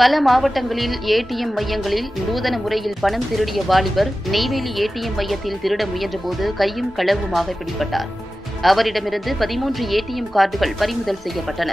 பல மாவட்டங்களில் ஏடிஎம் மையங்களில் நூதன முறையில் பணம் திருடிய வாலிபர் நெய்வேலி ஏடிஎம் மையத்தில் திருட முயன்றபோது கையும் களவுமாக பிடிபட்டார். அவரிடமிருந்து பதிமூன்று ஏடிஎம் கார்டுகள் பறிமுதல் செய்யப்பட்டன.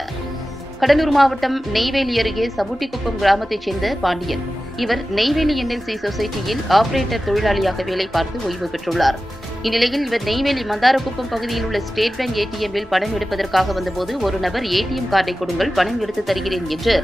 கடலூர் மாவட்டம் நெய்வேலி அருகே சமுட்டிக்குப்பம் கிராமத்தைச் சேர்ந்த பாண்டியன். இவர் நெய்வேலி என்எல்சி சொசைட்டியில் ஆபரேட்டர் தொழிலாளியாக வேலை பார்த்து ஓய்வு பெற்றுள்ளார். இந்நிலையில் இவர் நெய்வேலி மந்தாரக்குப்பம் பகுதியில் உள்ள ஸ்டேட் பேங்க் ஏடிஎம்மில் பணம் எடுப்பதற்காக வந்தபோது ஒரு நபர் ஏடிஎம் கார்டை கொடுங்கள் பணம் எடுத்து தருகிறேன் என்று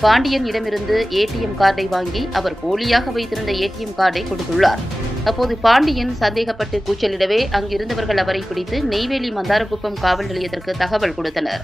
பாண்டியன் இடமிருந்து ஏடிஎம் கார்டை வாங்கி அவர் போலியாக வைத்திருந்த ஏடிஎம் கார்டை கொடுத்துள்ளார். அப்போது பாண்டியன் சந்தேகப்பட்டு கூச்சலிடவே அங்கிருந்தவர்கள் அவரை பிடித்து நெய்வேலி மந்தாரக்குப்பம் காவல் நிலையத்திற்கு தகவல் கொடுத்தனர்.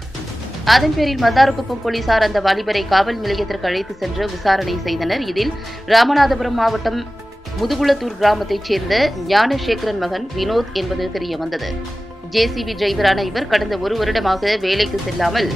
அதன் பேரில் மந்தாரக்குப்பம் போலீசார் அந்த வாலிபரை காவல் நிலையத்திற்கு அழைத்து சென்று விசாரணை செய்தனர். இதில் ராமநாதபுரம் மாவட்டம் முதுகுளத்தூர் கிராமத்தைச் சேர்ந்த ஞானசேகரன் மகன் வினோத் என்பது தெரியவந்தது. ஜேசிபி டிரைவரான இவர் கடந்த ஒரு வருடமாக வேலைக்கு செல்லாமல்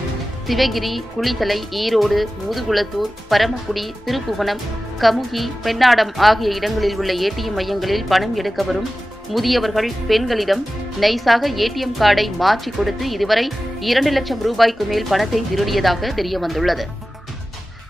சிவகிரி குளித்தலை ஈரோடு முதுகுளத்தூர் பரமக்குடி திருப்புவனம் கமுகி பெண்ணாடம் ஆகிய இடங்களில் உள்ள ஏடிஎம் மையங்களில் பணம் எடுக்க வரும் முதியவர்கள் பெண்களிடம் நைசாக ஏடிஎம் கார்டை மாற்றி கொடுத்து இதுவரை இரண்டு லட்சம் ரூபாய்க்கு மேல் பணத்தை திருடியதாக தெரியவந்துள்ளது.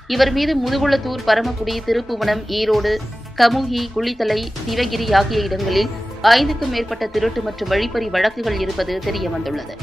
இவர் மீது முதுகுளத்தூர் பரமக்குடி திருப்புவனம் ஈரோடு கமுகி குளித்தலை சிவகிரி ஆகிய இடங்களில் ஐந்துக்கும் மேற்பட்ட திருட்டு மற்றும் வழிப்பறி வழக்குகள் இருப்பது தெரியவந்துள்ளது.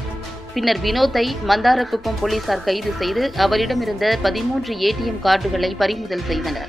பின்னர் வினோத்தை மந்தாரக்குப்பம் போலீசார் கைது செய்து அவரிடமிருந்த பதிமூன்று ஏடிஎம் கார்டுகளை பறிமுதல் செய்தனர்.